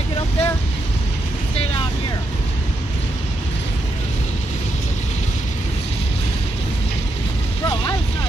I get up there? Stay down here. Bro, I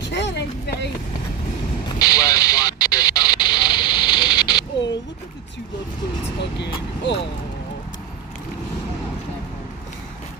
kidding me? Oh, look at the two lovebirds hugging. Oh.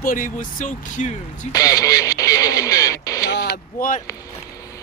But it was so cute. You Silver 10. God, what?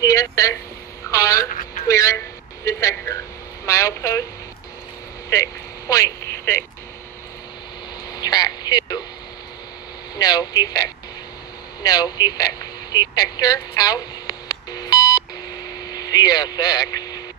CSX car clearance detector. Milepost 6.6. Track 2. No defects. No defects. Detector out. CSX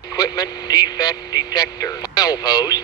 Equipment Defect Detector. Milepost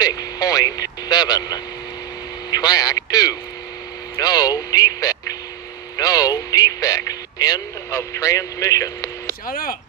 6.7. Track 2. No defects. No defects. End of transmission. Shut up.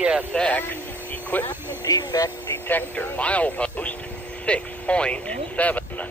CSX equipment defect detector. Milepost 6.7.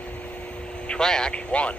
Track 1.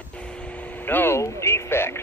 No defects.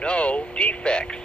No defects.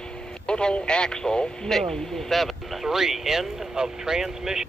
Total axle 673. End of transmission.